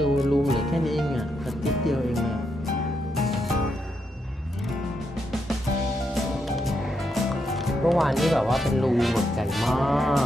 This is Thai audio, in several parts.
ดูรูมเหลือแค่นี้เองอะกระติดเดียวเองอะเมื่อวานนี้แบบว่าเป็นรูแบบใหญ่มา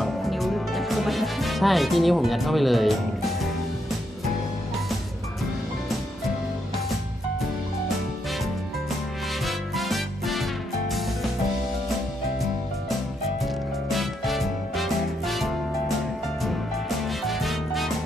ก นิ้วจะเข้าไปนะใช่ที่นี้วผมยัดเข้าไปเลย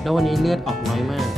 แล้ววันนี้เลือดออกน้อยมาก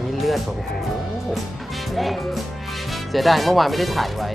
นนี้เลือดแบบโอ้โหเสียดายเมื่อวานไม่ได้ถ่ายไว้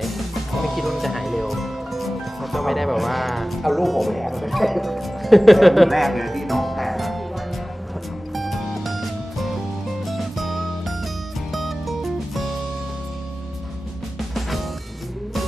ไม่คิดว่ามันจะหายเร็ว แล้วก็ไม่ได้แบบว่า เอาลูกผมไปแอบไปแรกเลยที่น้องแพ้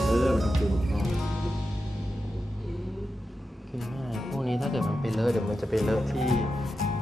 เออ มันต้องปูนเนาะคือง่ายพวกนี้ถ้าเกิดมันไปเลอะเดี๋ยวมันจะไปเลอะที่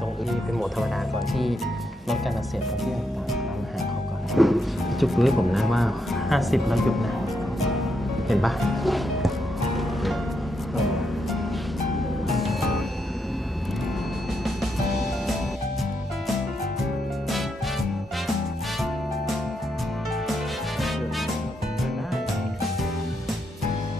ตรงที่เป็นโหมดธรรมดาก่อนที่ ลดการอักเสียบตรงที่ต่างๆตามหาเขาก่อน จุกด้วยผมนะว่า 50แล้วจุกนะ เห็นปะ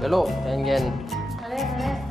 เดี๋ยวลูกใจเย็น มาเลยมาเลย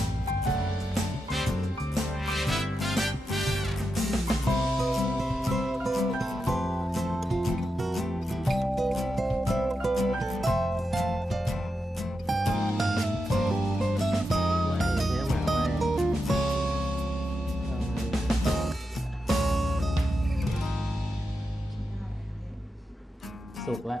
สุกแล้ว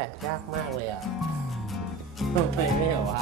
แปะยากมากเลยอะทำไมไม่เหรอวะ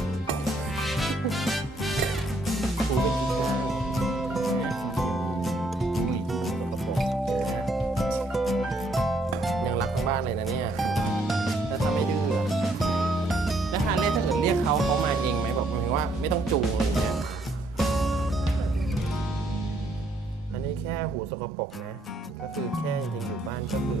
ค่หูสกปรกนะ ก็คือแค่จริงๆอยู่บ้านก็คือ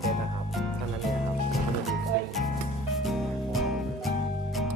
เช็ดนะครับเท่านั้นเองครับแล้วก็จะดีขึ้น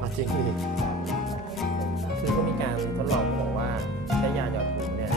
อะจริงดิคือก็มีการทดลองเขาบอกว่าใช้ยาหยอดหูเนี่ย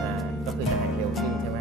อ่าก็คือจะหายเร็วขึ้นใช่ไหม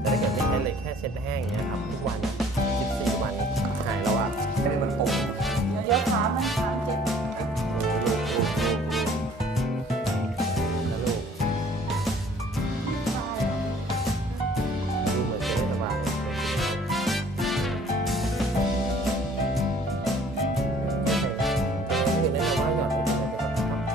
แต่ถ้าเกิดไม่ใช้เลยแค่เช็ดแห้งอย่างเงี้ยครับทุกวัน14วันหายแล้วอะแค่นี้มันปุ่มเดี๋ยวเดี๋ยวขามันขา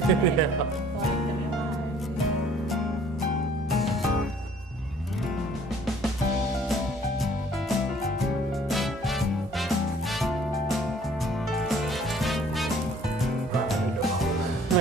ค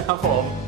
รับผม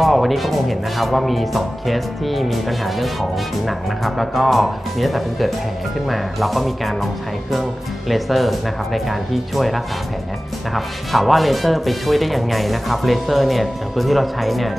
ก็วันนี้ก็คงเห็นนะครับว่ามี 2 เคสที่มีปัญหาเรื่องของผิวหนังนะครับ แล้วก็มีตั้งแต่เป็นเกิดแผลขึ้นมา เราก็มีการลองใช้เครื่องเลเซอร์นะครับในการที่ช่วยรักษาแผลนะครับถามว่าเลเซอร์ไปช่วยได้ยังไงนะครับเลเซอร์เนี่ยตัวที่เราใช้เนี่ย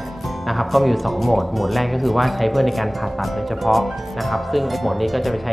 นะครับก็มีอยู่ 2 โหมด โหมดแรกก็คือว่าใช้เพื่อในการผ่าตัดโดยเฉพาะนะครับ ซึ่งโหมดนี้ก็จะไปใช้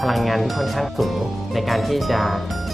พลังงานที่ค่อนข้างสูงในการที่จะ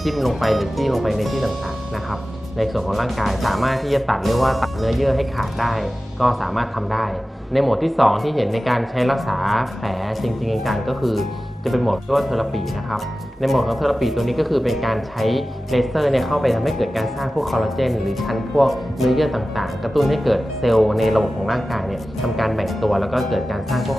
จิ้มลงไปหรือจี้ลงไปในที่ต่างๆนะครับ ในส่วนของร่างกาย สามารถที่จะตัดเรียกว่าตัดเนื้อเยื่อให้ขาดได้ ก็สามารถทำได้ ในโหมดที่ 2 ที่เห็นในการใช้รักษาแผลจริงๆจังๆก็คือ จะเป็นโหมดที่ว่าเทอราปีนะครับ ในโหมดของเทอราปีตัวนี้ก็คือเป็นการใช้เลเซอร์เนี่ยเข้าไปทำให้เกิดการสร้างพวกคอลลาเจนหรือชั้นพวกเนื้อเยื่อต่างๆ กระตุ้นให้เกิดเซลล์ในระบบของร่างกายเนี่ยทำการแบ่งตัวแล้วก็เกิดการสร้างพวก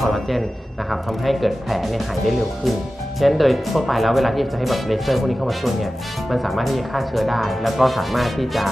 คอลลาเจนนะครับทำให้เกิดแผลเนี่ยหายได้เร็วขึ้นฉะนั้นโดยทั่วไปแล้วเวลาที่จะให้แบบเลเซอร์พวกนี้เข้ามาช่วยเนี่ยมันสามารถที่จะฆ่าเชื้อได้ แล้วก็สามารถที่จะ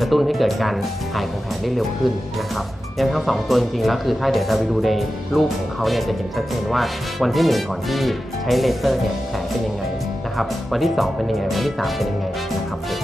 กระตุ้นให้เกิดการหายของแผลได้เร็วขึ้นนะครับยังทั้งสองตัวจริงๆแล้วคือถ้าเดี๋ยวเราไปดูในรูปของเขาเนี่ยจะเห็นชัดเจนว่าวันที่ 1 ก่อนที่ใช้เลเซอร์เนี่ยแผลเป็นยังไงนะครับวันที่ 2 เป็นยังไง วันที่ 3 เป็นยังไงนะครับผม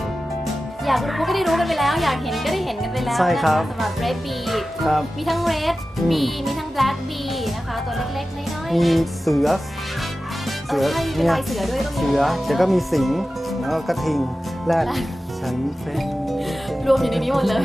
อยากรู้ก็ได้รู้กันไปแล้ว อยากเห็นก็ได้เห็นกันไปแล้วใช่ครับนะคะสำหรับ Red Bee ครับมีทั้ง Red อืม Bee มีทั้ง Black Bee นะคะตัวเล็กๆน้อยๆมีเสือเออใช่มีเนี่ยลายเสือด้วยก็มีเสือหมืนนเดี๋ยวก็มีสิงห์แล้วก็กระทิงแรดฉันเป็น รวมอยู่ในนี้หมดเลย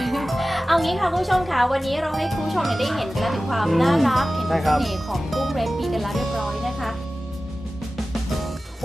เอางี้ค่ะคุณผู้ชมค่ะวันนี้เราให้คุณผู้ชมเนี่ยได้เห็นกันแล้วถึงความอืมน่ารักเห็นใช่เสครับน่ห์ของกุ้ง Red Bee กันแล้วเรียบร้อยนะคะ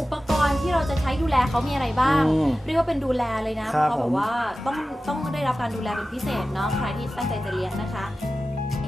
อุปกรณ์ที่เราจะใช้ดูแลเขามีอะไรบ้าง อืมเรียกว่าเป็นดูแลเลยนะเพครับราะเขาแบผมบว่าต้องต้องได้รับการดูแลเป็นพิเศษเนาะใครที่ตั้งใจจะเลี้ยงนะคะ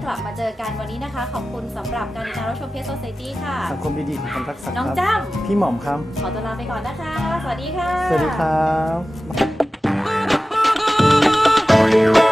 กลับมาเจอกันวันนี้นะคะ ขอบคุณสำหรับการติดตามรับชมเพจโซ c i ตี้ค่ะ สังคมดีๆของคนรักสัตว์น้องครับ จ้ำพี่หม่อมครับ ขอตัวลาไปก่อนนะคะ สวัสดีค่ะ สวัสดีครับ Thank you.